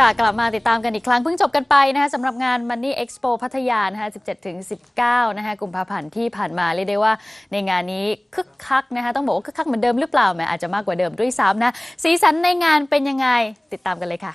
ค่ะ กลับมาติดตามกันอีกครั้ง เพิ่งจบกันไปนะคะสำหรับงาน Money Expo พัทยานะคะ17ถึง19 นะคะกุมภาพันธ์ที่ผ่านมาเรียกได้ว่าในงานนี้คึกคักนะคะต้องบอกว่าคึกคักเหมือนเดิมหรือเปล่าแหมอาจจะมากกว่าเดิมด้วยซ้ำนะ สีสันในงานเป็นยังไงติดตามกันเลยค่ะ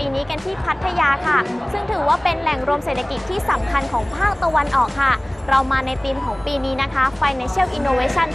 ปีนี้กันที่พัทยาค่ะ ซึ่งถือว่าเป็นแหล่งรวมเศรษฐกิจที่สำคัญของภาคตะวันออกค่ะ เรามาในธีมของปีนี้นะคะ Financial Innovation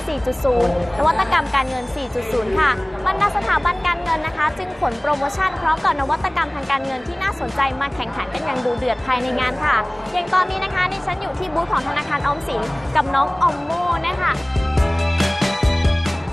4.0 นวัตกรรมการเงิน 4.0 ค่ะบรรดาสถาบันการเงินนะคะ จึงขนโปรโมชั่นพร้อมกับนวัตกรรมทางการเงินที่น่าสนใจมาแข่งขันกันอย่างดูเดือดภายในงานค่ะ อย่างตอนนี้นะคะดิฉันอยู่ที่บูธของธนาคารออมสินกับน้องออมโม่นะคะ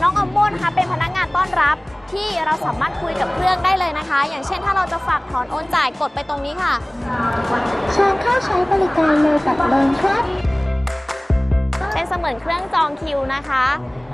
น้องออมโมนะคะเป็นพนักงานต้อนรับที่เราสามารถคุยกับเครื่องได้เลยนะคะ อย่างเช่นถ้าเราจะฝากถอนโอนจ่ายกดไปตรงนี้ค่ะเชิญเข้าใช้บริการเลยกับเบิร์นครับ เป็นเสมือนเครื่องจองคิวนะคะ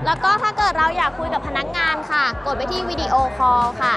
แล้วก็ถ้าเกิดเราอยากคุยกับพนักงานค่ะ กดไปที่วิดีโอคอลค่ะ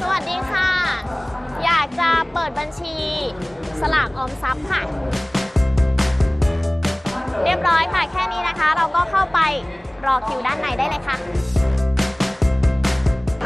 สวัสดีค่ะ อยากจะเปิดบัญชี สลากออมทรัพย์ค่ะ เรียบร้อยค่ะแค่นี้นะคะ เราก็เข้าไป รอคิวด้านในได้เลยค่ะ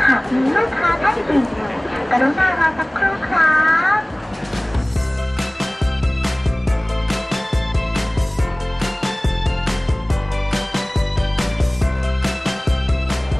หากมีลูกค้าท่านอื่นกรุณารอสักครู่ครับ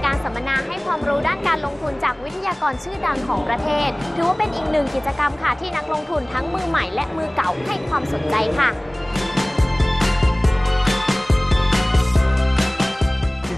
การสัมมนาให้ความรู้ด้านการลงทุนจากวิทยากรชื่อดังของประเทศ ถือว่าเป็นอีกหนึ่งกิจกรรมค่ะที่นักลงทุนทั้งมือใหม่และมือเก่าให้ความสนใจค่ะ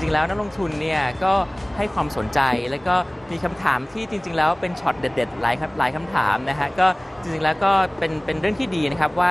ริงๆ แล้วนักลงทุนเนี่ยก็ให้ความสนใจแล้วก็มีคำถามที่จริง ๆ แล้วเป็นช็อตเด็ดๆหลายครับหลายคำถามนะฮะก็จริงๆแล้วก็เป็นเป็นเรื่องที่ดีนะครับว่า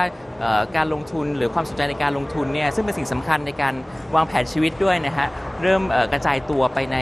การลงทุนหรือความสนใจในการลงทุนเนี่ยซึ่งเป็นสิ่งสำคัญในการวางแผนชีวิตด้วยนะฮะเริ่มกระจายตัวไปใน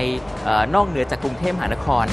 ออนอกเหนือจากกรุงเทพมหานคร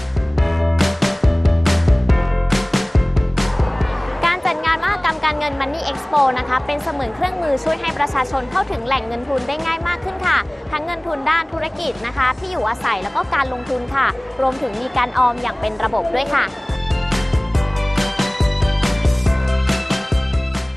Money Expo นะคะเป็นเสมือนเครื่องมือช่วยให้ประชาชนเข้าถึงแหล่งเงินทุนได้ง่ายมากขึ้นค่ะ ทั้งเงินทุนด้านธุรกิจนะคะ ที่อยู่อาศัยแล้วก็การลงทุนค่ะ รวมถึงมีการออมอย่างเป็นระบบด้วยค่ะ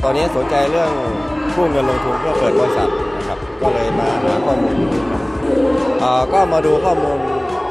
ตอนนี้สนใจเรื่องกู้เงินลงทุนเพื่อเปิดบริษัทนะครับก็เลยมาหาข้อมูลเอ่อก็มาดูข้อมูล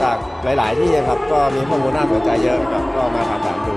จากหลาย ๆ ที่ครับก็มีข้อมูลน่าสนใจเยอะครับก็มาถามถามดู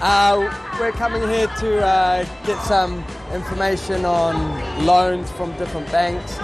Uh, we're coming here to uh, get some information on loans from different banks.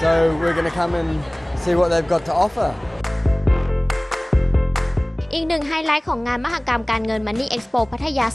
So we're going to come and see what they've got to offer. อีกหนึ่งไฮไลท์ของงานมหกรรมการเงิน Money Expo พัทยา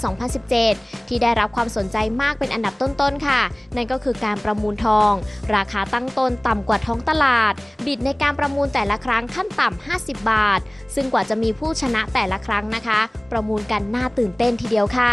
2017 ที่ได้รับความสนใจมากเป็นอันดับต้นๆ ค่ะ นั่นก็คือการประมูลทอง ราคาตั้งต้นต่ำกว่าท้องตลาด บิดในการประมูลแต่ละครั้งขั้นต่ำ 50 บาท ซึ่งกว่าจะมีผู้ชนะแต่ละครั้งนะคะ ประมูลกันน่าตื่นเต้นทีเดียวค่ะ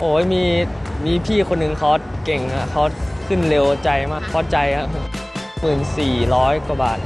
โอ้ยมีมีพี่คนหนึ่งเขาเก่งอะเขาขึ้นเร็วใจมากเขาใจอะหมื่นสี่ร้อยกว่าบาท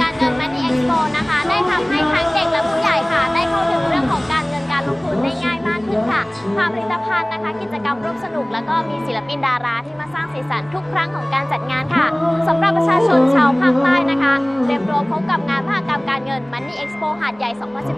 การเงิน Money Expo นะคะ ได้ทำให้ทั้งเด็กและผู้ใหญ่ค่ะ ได้เข้าถึงเรื่องของการเงินการลงทุนได้ง่ายมากขึ้นค่ะผ่านผลิตภัณฑ์นะคะ กิจกรรมร่วมสนุก แล้วก็มีศิลปินดาราที่มาสร้างสีสันทุกครั้งของการจัดงานค่ะสำหรับประชาชนชาวภาคใต้นะคะเตรียมตัวพบกับงานมหกรรมการเงิน Money Expo หาดใหญ่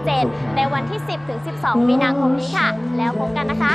2017 ในวันที่ 10 ถึง 12 มีนาคมนี้ค่ะ แล้วพบกันนะคะ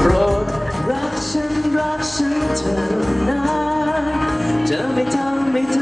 โปรดรักฉันรักฉันเธอนะจะไม่ทำให้เธ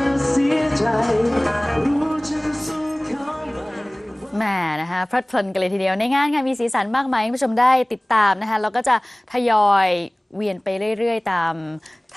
เพลิดเพลินกันเลยทีเดียวในงานค่ะมีสีสันมากมายให้ผู้ชมได้ติดตามนะคะเราก็จะทยอยเวียนไปเรื่อย ๆ ตาม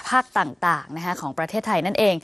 ภาคต่างๆนะคะของประเทศไทยนั่นเอง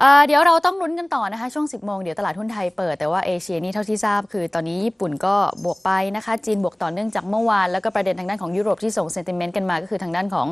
เอเดี๋ยวเราต้องลุ้นกันต่อนะคะช่วง 10 โมงเดี๋ยวตลาดหุ้นไทยเปิดแต่ว่าเอเชียนี่เท่าที่ทราบ คือตอนนี้ญี่ปุ่นก็บวกไปนะคะจีนบวกต่อเนื่องจากเมื่อวาน แล้วก็ประเด็นทางด้านของยุโรปที่ส่งเซนติเมนต์กันมาก็คือทางด้านของ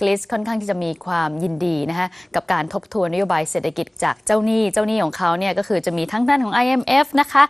กรีซค่อนข้างที่จะมีความยินดีนะคะกับการทบทวนนโยบายเศรษฐกิจจากเจ้าหนี้เจ้าหนี้ของเขาเนี่ยก็คือจะมีทั้งด้านของ IMF นะคะ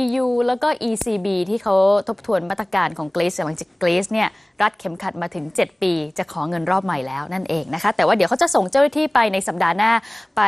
EU แล้วก็ ECB ที่เขาทบทวนมาตรการของกรีซหลังจากกรีซเนี่ยรัดเข็มขัดมาถึง 7 ปี จะขอเงินรอบใหม่แล้วนั่นเองนะคะแต่ว่าเดี๋ยวดี๋ยวเขาจะส่งเจ้าหน้าที่ไปในสัปดาห์หน้าไป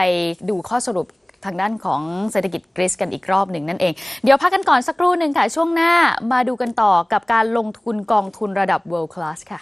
ดูข้อสรุปทางด้านของเศรษฐกิจกรีซกันอีกรอบหนึ่งนั่นเอง เดี๋ยวพักกันก่อนสักครู่หนึ่งค่ะ ช่วงหน้ามาดูกันต่อกับการลงทุนกองทุนระดับ world class ค่ะ